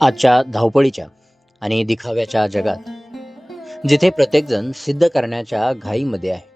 आजच्या धावपळीच्या आणि दिखाव्याच्या जगात जिथे प्रत्येकजण सिद्ध करण्याच्या घाईमध्ये आहे.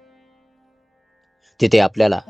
तिथे आपल्याला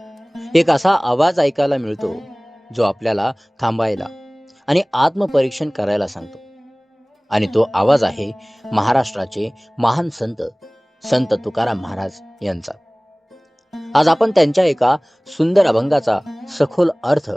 एक असा आवाज ऐकायला मिळतो जो आपल्याला थांबायला आणि आत्मपरीक्षण करायला सांगतो. आणि तो आवाज आहे महाराष्ट्राचे महान संत संत तुकाराम महाराज यांचा. आज आपण त्यांच्या एका सुंदर अभंगाचा सखोल अर्थ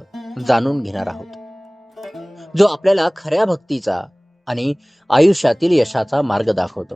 जाणून घेणार आहोत. जो आपल्याला खऱ्या भक्तीचा आणि आयुष्यातील यशाचा मार्ग दाखवतो.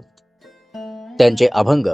त्यांचे अभंग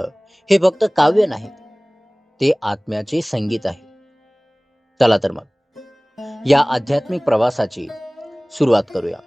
हे फक्त काव्य नाहीत ते आत्म्याचे संगीत आहे. चला तर मग या आध्यात्मिक प्रवासाची सुरुवात करूया.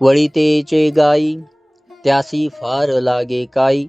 वळीतेचे गाई त्यासी फार लागे काई.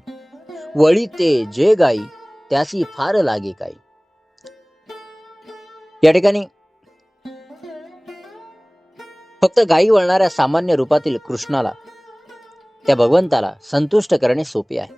वळीते जे गाई त्यासी फार लागे काई. या ठिकाणी फक्त गायी वळणाऱ्या सामान्य रूपातील कृष्णाला त्या भगवंताला संतुष्ट करणे सोपे आहे.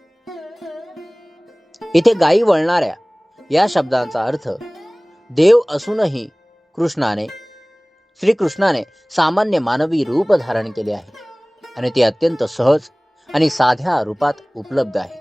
इथे गायी वळणाऱ्या या शब्दांचा अर्थ देव असूनही कृष्णाने श्रीकृष्णाने सामान्य मानवी रूप धारण केले आहे आणि ते अत्यंत सहज आणि साध्या रूपात उपलब्ध आहे.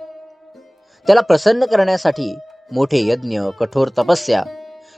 त्याला प्रसन्न करण्यासाठी मोठे यज्ञ कठोर तपस्या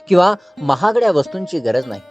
किंवा महागड्या वस्तूंची गरज नाही.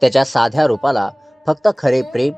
त्याच्या साध्या रूपाला फक्त खरे प्रेम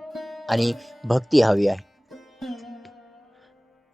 आणि भक्ती हवी आहे.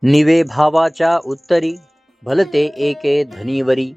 निवे भावाच्या उत्तरी भलते एके धनीवरी.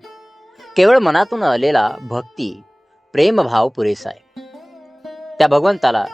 केवळ मनातून आलेला भक्ती प्रेमभाव पुरेसा आहे. त्या भगवंताला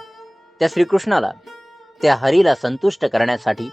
त्या श्रीकृष्णाला त्या हरीला संतुष्ट करण्यासाठी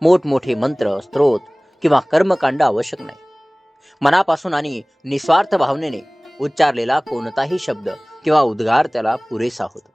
मोठमोठे मंत्र स्त्रोत किंवा कर्मकांड आवश्यक नाही. मनापासून आणि निस्वार्थ भावनेने उच्चारलेला कोणताही शब्द किंवा उद्गार त्याला पुरेसा होतो.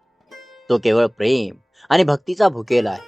तो केवळ प्रेम आणि भक्तीचा भुकेला आहे.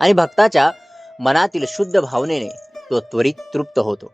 आणि भक्ताच्या मनातील शुद्ध भावनेने तो त्वरित तृप्त होतो.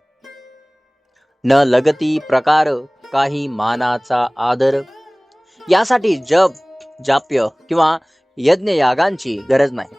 न लगती प्रकार काही मानाचा आदर. यासाठी जप जाप्य किंवा यज्ञ यागांची गरज नाही.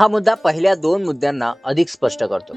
हा मुद्दा पहिल्या दोन मुद्द्यांना अधिक स्पष्ट करतो.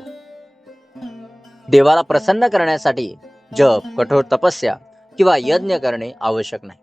देवाला प्रसन्न करण्यासाठी जप कठोर तपस्या किंवा यज्ञ करणे आवश्यक नाही.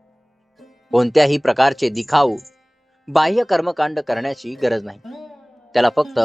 कोणत्याही प्रकारचे दिखाऊ बाह्य कर्मकांड करण्याची गरज नाही. त्याला फक्त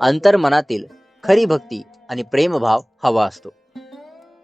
अंतर्मनातील खरी भक्ती आणि प्रेमभाव हवा असतो.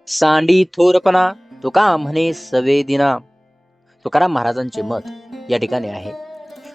सांडी थोरपणा तुका म्हणे सवेदिना. तुकाराम महाराजांचे मत या ठिकाणी आहे.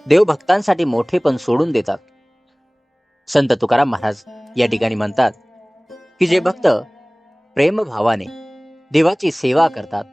देव भक्तांसाठी मोठेपण सोडून देतात. संत तुकाराम महाराज या ठिकाणी म्हणतात की जे भक्त प्रेमभावाने देवाची सेवा करतात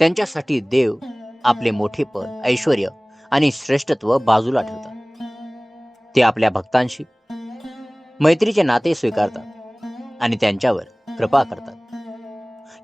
त्यांच्यासाठी देव आपले मोठेपण ऐश्वर आणि श्रेष्ठत्व बाजूला ठेवतात. ते आपल्या भक्तांशी मैत्रीचे नाते स्वीकारतात आणि त्यांच्यावर कृपा करतात.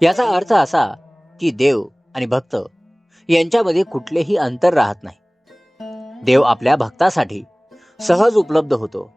याचा अर्थ असा की देव आणि भक्त यांच्यामध्ये कुठलेही अंतर राहत नाही. देव आपल्या भक्तासाठी सहज उपलब्ध होतो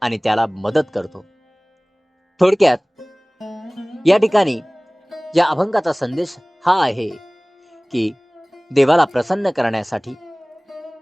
आणि त्याला मदत करतो. थोडक्यात या ठिकाणी या अभंगाचा संदेश हा आहे की देवाला प्रसन्न करण्यासाठी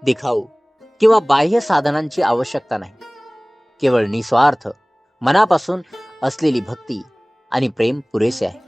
दिखाऊ किंवा बाह्य साधनांची आवश्यकता नाही. केवळ निस्वार्थ मनापासून असलेली भक्ती आणि प्रेम पुरेसे आहे.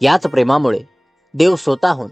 याच प्रेमामुळे देव स्वतःहून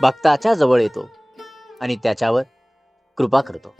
भक्ताच्या जवळ येतो आणि त्याच्यावर कृपा करतो.